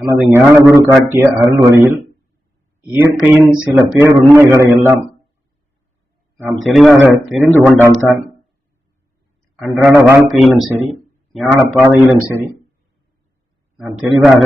நமது ஞானகுரு காட்டிய அருள் வழியில் இயற்கையின் சில பேருண்மைகளை எல்லாம் நாம் தெளிவாக தெரிந்து கொண்டால்தான் அன்றாட வாழ்க்கையிலும் சரி ஞான பாதையிலும் சரி நாம் தெளிவாக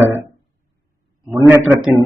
முன்னேற்றத்தின்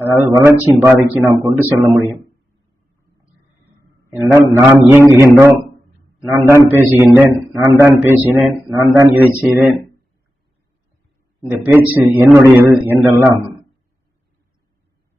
அதாவது வளர்ச்சியின் பாதைக்கு நாம் கொண்டு செல்ல முடியும். என்றால் நாம் இயங்குகின்றோம் நான் தான் பேசுகின்றேன் நான் தான் பேசினேன் நான் தான் இதை செய்தேன். இந்த பேச்சு என்னுடையது என்றெல்லாம்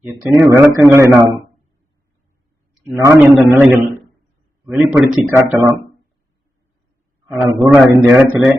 எத்தனையோ விளக்கங்களை நாம் நான் என்ற நிலையில் வெளிப்படுத்தி காட்டலாம். ஆனால் குருநார் இந்த இடத்திலே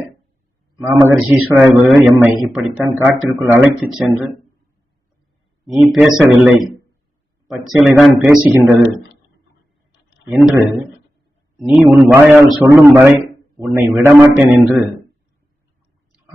மாமகர் ஈஸ்வராய எம்மை இப்படித்தான் காட்டிற்குள் அழைத்துச் சென்று நீ பேசவில்லை பச்சிலை தான் பேசுகின்றது என்று நீ உன் வாயால் சொல்லும் வரை உன்னை விடமாட்டேன் என்று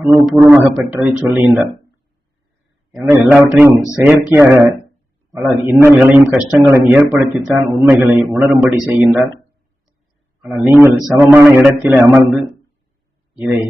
அனுபவபூர்வமாக பெற்றதை சொல்லுகின்றார். எனவே எல்லாவற்றையும் செயற்கையாக பல இன்னல்களையும் கஷ்டங்களையும் ஏற்படுத்தித்தான் உண்மைகளை உணரும்படி செய்கின்றார். ஆனால் நீங்கள் சமமான இடத்திலே அமர்ந்து இதை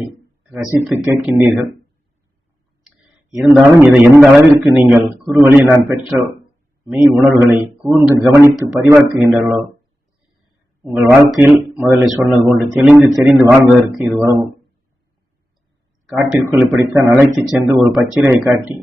ரசித்து கேட்கின்றீர்கள். இருந்தாலும் இதை எந்த அளவிற்கு நீங்கள் குறுவழியில் நான் பெற்ற மெய் உணர்வுகளை கூர்ந்து கவனித்து பதிவாக்குகின்றீர்களோ உங்கள் வாழ்க்கையில் முதலில் சொன்னது போன்று தெளிந்து தெரிந்து வாழ்வதற்கு இது உதவும். காட்டிற்குள் இப்படித்தான் அழைத்துச் சென்று ஒரு பச்சிலையை காட்டி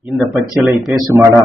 இந்த பச்சிலை பேசுமாடா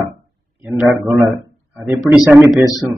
என்றார் குணர் அது எப்படி சாமி பேசும்?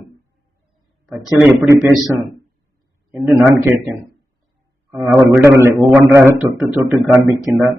பச்சிலை எப்படி பேசும்? என்று நான் கேட்டேன். ஆனால் அவர் விடவில்லை. ஒவ்வொன்றாக தொட்டு தொட்டு காண்பிக்கின்றார்.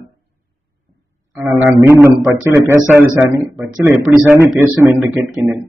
ஆனால் நான் மீண்டும் பச்சிலை பேசாது சாமி. பச்சிலை எப்படி சாமி பேசும்? என்று கேட்கின்றேன்.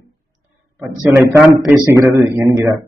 பச்சிலை தான் பேசுகிறது என்கிறார்.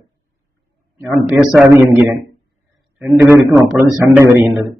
நான் பேசாது என்கிறேன். ரெண்டு பேருக்கும் அப்பொழுது சண்டை வருகின்றது.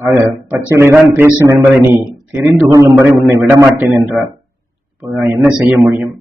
ஆக பச்சிலை தான் பேசும் என்பதை நீ தெரிந்து கொள்ளும் வரை உன்னை விடமாட்டேன் என்றார். இப்போது நான் என்ன செய்ய முடியும்?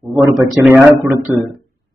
ஒவ்வொரு பச்சிலையாக கொடுத்து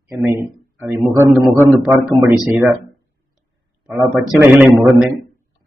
என்னை அதை முகர்ந்து முகர்ந்து பார்க்கும்படி செய்தார். பல பச்சிலைகளை முகர்ந்தேன்.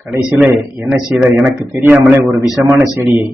கடைசியிலே என்ன செய்தார் எனக்கு தெரியாமலே ஒரு விஷமான செடியை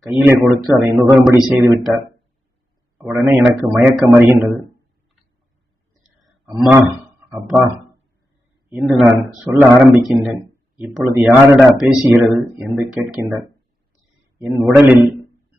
கையிலே கொடுத்து அதை நுகரும்படி செய்துவிட்டார். உடனே எனக்கு மயக்கம் வருகின்றது. அம்மா அப்பா என்று நான் சொல்ல ஆரம்பிக்கின்றேன். இப்பொழுது யாரடா பேசுகிறது என்று கேட்கின்றார். என் உடலில்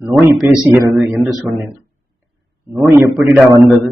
நோய் பேசுகிறது என்று சொன்னேன். நோய் எப்படிடா வந்தது?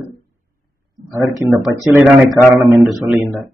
அதற்கு இந்த பச்சிலைதானே காரணம் என்று சொல்லுகின்றார்.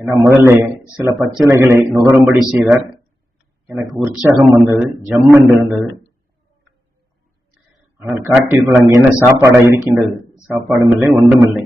ஏன்னா முதல்ல சில பச்சிலைகளை நுகரும்படி செய்தார். எனக்கு உற்சாகம் வந்தது ஜம் என்று இருந்தது. ஆனால் காட்டிற்குள் அங்கே என்ன சாப்பாடாக இருக்கின்றது? சாப்பாடும் இல்லை ஒன்றும் இல்லை.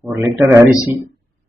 ஒரு லிட்டர் அரிசி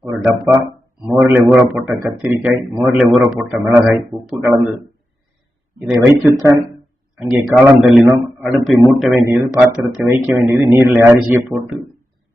ஒரு டப்பா மோரில் ஊற போட்ட கத்திரிக்காய் மோரில் ஊற போட்ட மிளகாய் உப்பு கலந்து இதை வைத்துத்தான் அங்கே காலம் தள்ளினோம். அடுப்பை மூட்ட வேண்டியது பாத்திரத்தை வைக்க வேண்டியது நீரில் அரிசியை போட்டு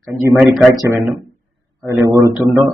கஞ்சி மாதிரி காய்ச்ச வேண்டும். அதில் ஒரு துண்டோ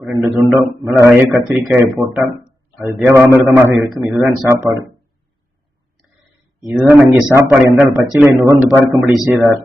ரெண்டு துண்டோ மிளகாயை கத்திரிக்காயை போட்டால் அது தேவாமிர்தமாக இருக்கும். இதுதான் சாப்பாடு. இதுதான் அங்கே சாப்பாடு என்றால் பச்சிலை நுகர்ந்து பார்க்கும்படி செய்தார்.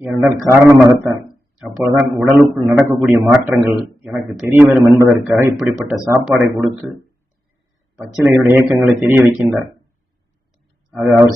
ஏனென்றால் காரணமாகத்தான். அப்போதான் உடலுக்குள் நடக்கக்கூடிய மாற்றங்கள் எனக்கு தெரிய வரும் என்பதற்காக இப்படிப்பட்ட சாப்பாடை கொடுத்து பச்சிலைகளுடைய இயக்கங்களை தெரிய வைக்கின்றார். அது அவர்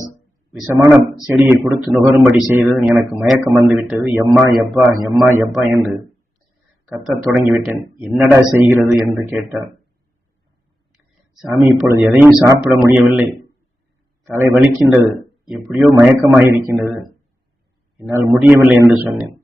விஷமான செடியை கொடுத்து நுகரும்படி செய்தது எனக்கு மயக்கம் வந்துவிட்டது. எம்மா எப்பா எம்மா எப்பா என்று கத்தத் தொடங்கிவிட்டேன். என்னடா செய்கிறது என்று கேட்டார். சாமி இப்பொழுது எதையும் சாப்பிட முடியவில்லை. தலை வலிக்கின்றது. எப்படியோ மயக்கமாக இருக்கின்றது என்னால் முடியவில்லை என்று சொன்னேன்.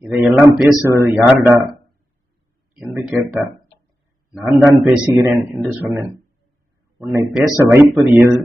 இதையெல்லாம் பேசுவது யாருடா? என்று கேட்டார் நான் தான் பேசுகிறேன் என்று சொன்னேன். உன்னை பேச வைப்பது எது?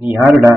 நீ யாருடா?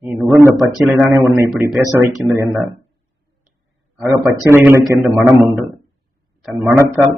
நீ நுகர்ந்த பச்சிலை தானே உன்னை இப்படி பேச வைக்கின்றது என்றார். ஆக பச்சிலைகளுக்கு என்று மனம் உண்டு. தன் மனத்தால்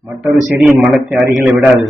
மற்றொரு செடியின் மனத்தை அருகிலே விடாது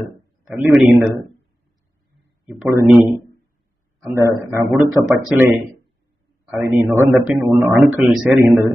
தள்ளிவிடுகின்றது. இப்பொழுது நீ அந்த நான் கொடுத்த பச்சிலை அதை நீ நுகர்ந்த பின் உன் அணுக்களில் சேர்கின்றது.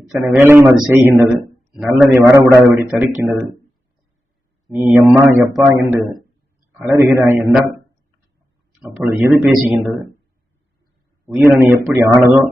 இத்தனை வேலையும் அது செய்கின்றது. நல்லதை வரவிடாதபடி தடுக்கின்றது. நீ எம்மா எப்பா என்று அலறுகிறாய் என்றால் அப்பொழுது எது பேசுகின்றது? உயிரணி எப்படி ஆனதோ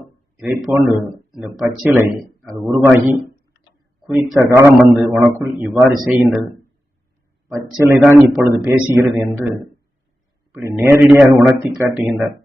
இதை போன்று இந்த பச்சிலை அது உருவாகி குறித்த காலம் வந்து உனக்குள் இவ்வாறு செய்கின்றது. பச்சிலை தான் இப்பொழுது பேசுகிறது என்று இப்படி நேரடியாக உணர்த்தி காட்டுகின்றார்.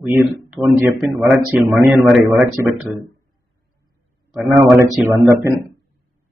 உயிர் தோன்றிய பின் வளர்ச்சியில் மனிதன் வரை வளர்ச்சி பெற்று பரிணாம வளர்ச்சியில் வந்த பின்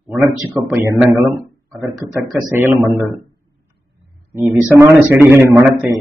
உணர்ச்சி கொப்பை எண்ணங்களும் அதற்கு தக்க செயலும் வந்தது. நீ விஷமான செடிகளின் மனத்தை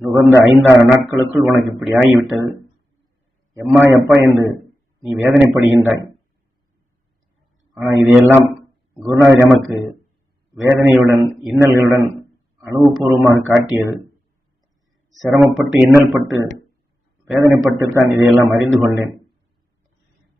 நுகர்ந்த ஐந்தாறு நாட்களுக்குள் உனக்கு இப்படி ஆகிவிட்டது. எம்மா எப்பா என்று நீ வேதனைப்படுகின்றாய். ஆனால் இதையெல்லாம் குருநாதர் எமக்கு வேதனையுடன் இன்னல்களுடன் அனுபவபூர்வமாக காட்டியது. சிரமப்பட்டு இன்னல்பட்டு வேதனைப்பட்டுத்தான் இதையெல்லாம் அறிந்து கொண்டேன்.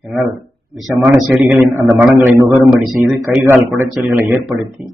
என்னால் விஷமான செடிகளின் அந்த மனங்களை நுகரும்படி செய்து கைகால் குடைச்சல்களை ஏற்படுத்தி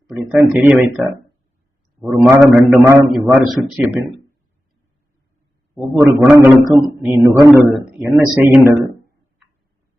இப்படித்தான் தெரிய வைத்தார். ஒரு மாதம் ரெண்டு மாதம் இவ்வாறு சுற்றிய பின் ஒவ்வொரு குணங்களுக்கும் நீ நுகர்ந்தது என்ன செய்கின்றது?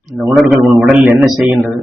இந்த உணர்வுகள் உன் உடலில் என்ன செய்கின்றது?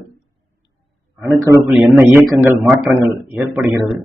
அணுக்களுக்குள் என்ன இயக்கங்கள் மாற்றங்கள் ஏற்படுகிறது?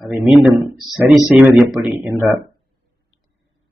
அதை மீண்டும் சரி செய்வது எப்படி? என்றார்.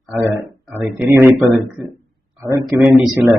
ஆக அதை தெரிய வைப்பதற்கு அதற்கு வேண்டி சில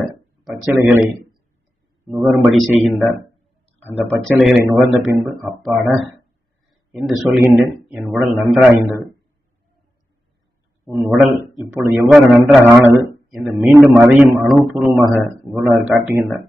பச்சலைகளை நுகரும்படி செய்கின்றார். அந்த பச்சலைகளை நுகர்ந்த பின்பு அப்பாட என்று சொல்கின்றேன் என் உடல் நன்றாகின்றது. உன் உடல் இப்பொழுது எவ்வாறு நன்றாக ஆனது? என்று மீண்டும் அதையும் அனுபவபூர்வமாக குருநாதர் காட்டுகின்றார்.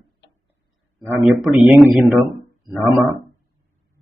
நாம் எப்படி இயங்குகின்றோம்? நாமா?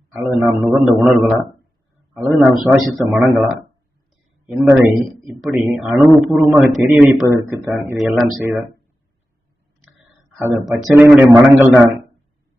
அல்லது நாம் நுகர்ந்த உணர்வுகளா? அல்லது நாம் சுவாசித்த மனங்களா? என்பதை இப்படி அனுபவபூர்வமாக தெரிய வைப்பதற்குத்தான் இதையெல்லாம் செய்தார். அது பச்சிலையினுடைய மனங்கள் தான்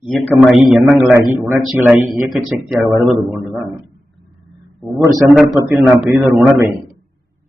இயக்கமாகி எண்ணங்களாகி உணர்ச்சிகளாகி இயக்க சக்தியாக வருவது போன்றுதான். ஒவ்வொரு சந்தர்ப்பத்தில் நாம் பெரிதொரு உணர்வை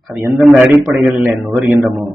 அது எந்தெந்த அடிப்படைகளில் நுகர்கின்றமோ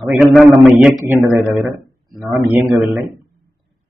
அவைகள்தான் நம்மை இயக்குகின்றதே தவிர நாம் இயங்கவில்லை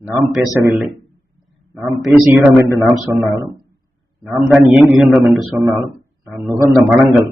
நாம் பேசவில்லை. நாம் பேசுகிறோம் என்று நாம் சொன்னாலும் நாம் தான் இயங்குகின்றோம் என்று சொன்னாலும் நாம் நுகர்ந்த மனங்கள்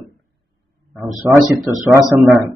நாம் சுவாசித்த சுவாசம்தான்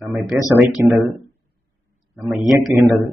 நம்மை பேச வைக்கின்றது நம்மை இயக்குகின்றது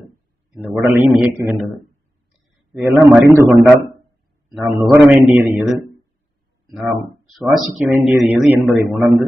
இந்த உடலையும் இயக்குகின்றது. இதையெல்லாம் அறிந்து கொண்டால் நாம் நுகர வேண்டியது எது நாம் சுவாசிக்க வேண்டியது எது என்பதை உணர்ந்து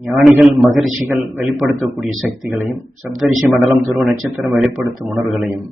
ஞானிகள் மகிழ்ச்சிகள் வெளிப்படுத்தக்கூடிய சக்திகளையும் சப்தரிஷி மண்டலம் துருவ நட்சத்திரம் வெளிப்படுத்தும் உணர்வுகளையும்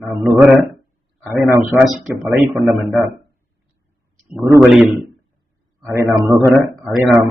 நாம் நுகர அதை நாம் சுவாசிக்க பழகி கொண்டோம் என்றால் குரு வழியில் அதை நாம் நுகர அதை நாம்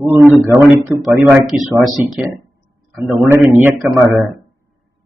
கூர்ந்து கவனித்து பதிவாக்கி சுவாசிக்க அந்த உணர்வின் இயக்கமாக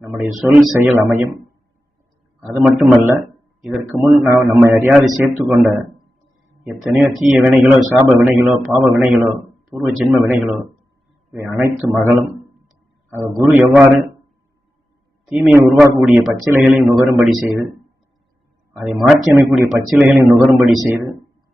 நம்முடைய சொல் செயல் அமையும். அது மட்டுமல்ல இதற்கு முன் நாம் நம்மை அறியாது சேர்த்து கொண்ட எத்தனையோ தீய வினைகளோ சாப வினைகளோ பாவ வினைகளோ பூர்வ ஜென்ம வினைகளோ இவை அனைத்து மகளும். அது குரு எவ்வாறு தீமையை உருவாக்கக்கூடிய பச்சிலைகளை நுகரும்படி செய்து அதை மாற்றி அமைக்கக்கூடிய பச்சிலைகளை நுகரும்படி செய்து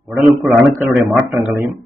உடலுக்குள் அணுக்களுடைய மாற்றங்களையும்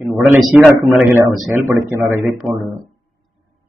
பின் உடலை சீராக்கும் நிலைகளை அவர் செயல்படுத்தினார் இதை போன்று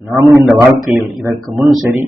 நாமும் இந்த வாழ்க்கையில் இதற்கு முன் சரி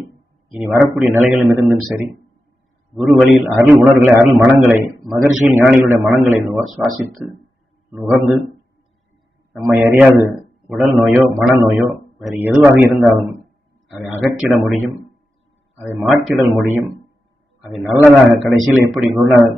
இனி வரக்கூடிய நிலைகளிலும் இருந்தும் சரி குரு வழியில் அருள் உணர்களை அருள் மனங்களை மகர்ஷியில் ஞானிகளுடைய மனங்களை சுவாசித்து நுகர்ந்து நம்மை அறியாது உடல் நோயோ மனநோயோ வேறு எதுவாக இருந்தாலும் அதை அகற்றிட முடியும் அதை மாற்றிடல் முடியும் அதை நல்லதாக கடைசியில் எப்படி குருநாதர்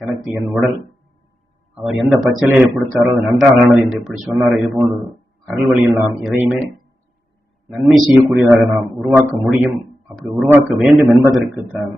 எனக்கு என் உடல் அவர் எந்த பச்சலையை கொடுத்தாரோ அது நன்றாகானது என்று இப்படி சொன்னாரோ இதுபோன்று அருள் வழியில் நாம் எதையுமே நன்மை செய்யக்கூடியதாக நாம் உருவாக்க முடியும். அப்படி உருவாக்க வேண்டும் என்பதற்குத்தான்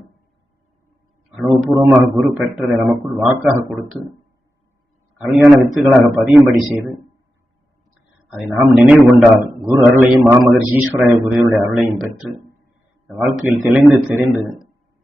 அனுபவபூர்வமாக குரு பெற்றதை நமக்குள் வாக்காக கொடுத்து அருமையான வித்துகளாக பதியும்படி செய்து அதை நாம் நினைவு கொண்டால் குரு அருளையும் மாமகர் ஈஸ்வராய குருவுடைய அருளையும் பெற்று இந்த வாழ்க்கையில் தெளிந்து தெரிந்து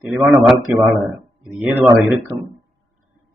தெளிவான வாழ்க்கை வாழ இது ஏதுவாக இருக்கும்?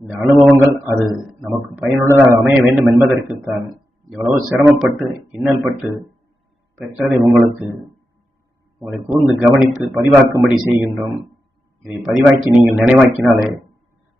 இந்த அனுபவங்கள் அது நமக்கு பயனுள்ளதாக அமைய வேண்டும் என்பதற்குத்தான் எவ்வளவோ சிரமப்பட்டு இன்னல்பட்டு பெற்றதை உங்களுக்கு உங்களை கூர்ந்து கவனித்து பதிவாக்கும்படி செய்கின்றோம். இதை பதிவாக்கி நீங்கள் நினைவாக்கினாலே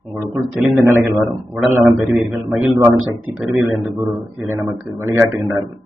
உங்களுக்குள் தெளிந்த நிலைகள் வரும். உடல் நலம் பெறுவீர்கள் மகிழ்ந்து வாழும் சக்தி பெறுவீர்கள் என்று குரு இதில் நமக்கு வழிகாட்டுகின்றார்கள்.